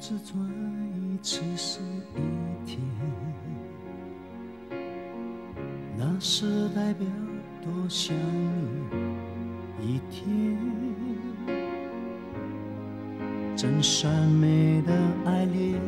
只转一次是一天，那是代表多想你一天。真善美的爱恋，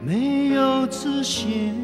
没有直线，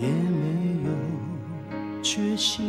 也没有缺陷。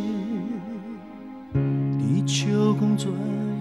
地球公转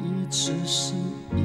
一次是一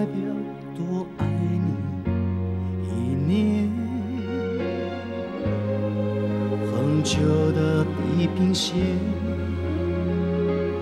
代表多爱你一年。恒久的地平线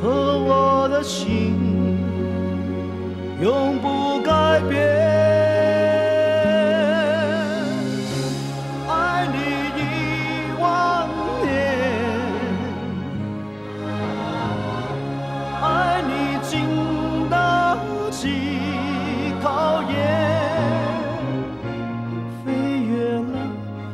和我的心永不改变。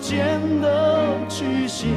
间的曲线，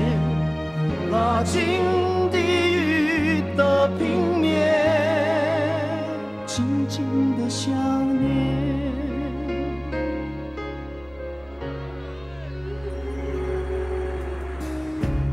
拉近地狱的平面，静静的想念。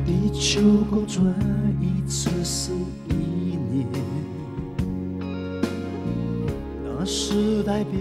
地球公转一次是一年，那是代表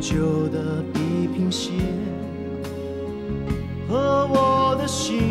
旧的地平线和我的心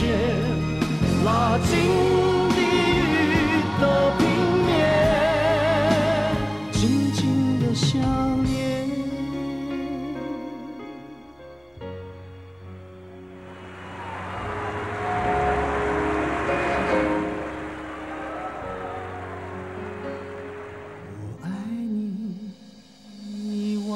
天拉近地域的